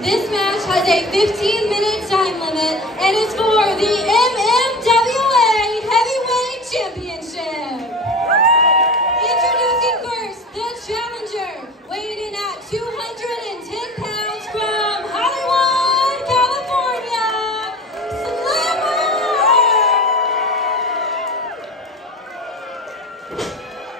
This match has a 15-minute time limit and it's for the MMA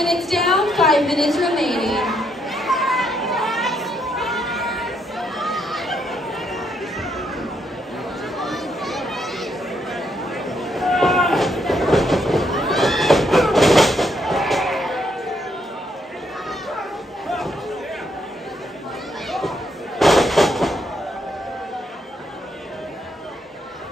10 minutes down, 5 minutes remaining.